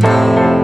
Bye.